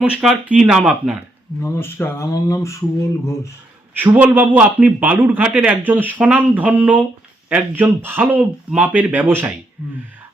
নমস্কার কি নাম আপনার? নমস্কার আমার নাম সুবল ঘোষ। সুবল বাবু আপনি বালুরঘাটের একজন স্বনামধন্য একজন ভালো মাপের ব্যবসায়ী।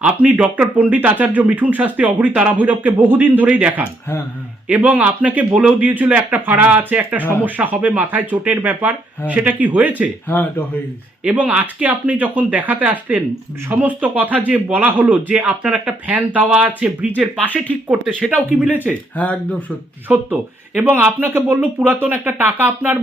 আপনি ডক্টর পণ্ডিত আচার্য মিঠুন শাস্ত্রী অঘরী তারাভৈরবকে বহুদিন ধরেই দেখান। হ্যাঁ হ্যাঁ। এবং আপনাকে বলেও দিয়েছিল একটা ফাড়া আছে একটা হ্যাঁ। সমস্যা হবে মাথায় চোটের ব্যাপার। সেটা কি হয়েছে? হ্যাঁ হয়ে গেছে। এবং আজকে আপনি যখন দেখাতে আসতেন সমস্ত কথা যে বলা হলো যে আপনার একটা ফ্যান দেওয়া আছে ব্রিজের পাশে ঠিক করতে সেটাও কি মিলেছে? হ্যাঁ একদম সত্যি। সত্য। এবং আপনাকে বলল পুরাতন একটা টাকা আপনার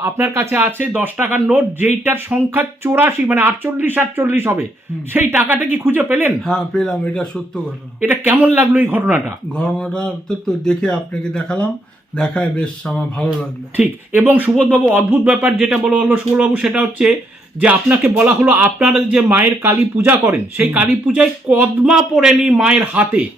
আপনার কাছে আছে দশ টাকার নোট যেইটার সংখ্যা চৌরাশি মানে আটচল্লিশ আটচল্লিশ হবে। সেই টাকাটা কি খুঁজে পেলেন? হ্যাঁ পেলাম এটা সত্য ঘটনা। এটা কেমন লাগল এই ঘটনাটা? ঘটনাটা তো তো দেখে আপনাকে দেখালাম। দেখায় বেশ আমার ভালো লাগল। ঠিক এবং সুবোধবাবু অদ্ভুত ব্যাপার যেটা বলা হলো সুবোধবাবু সেটা হচ্ছে যে আপনাকে বলা হলো আপনারা যে মায়ের কালী পূজা করেন সেই কালী পূজায় কদমা পড়েনি মায়ের হাতে।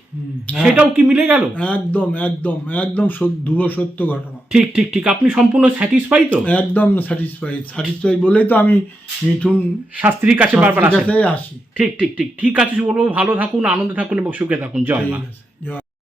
হ্যাঁ, সেটাও কি মিলে গেল? একদম একদম একদম সত- সত্য ঘটনা। ঠিক ঠিক ঠিক আপনি সম্পূর্ণ স্যাটিসফাই তো? একদম স্যাটিসফাই স্যাটিসফাই বলেই তো আমি মিঠুন শাস্ত্রীর কাছে বারবার আসি। ঠিক ঠিক ঠিক ঠিক আছে সুবলবাবু ভালো থাকুন আনন্দে থাকুন এবং সুখে থাকুন। জয় মা। জয়।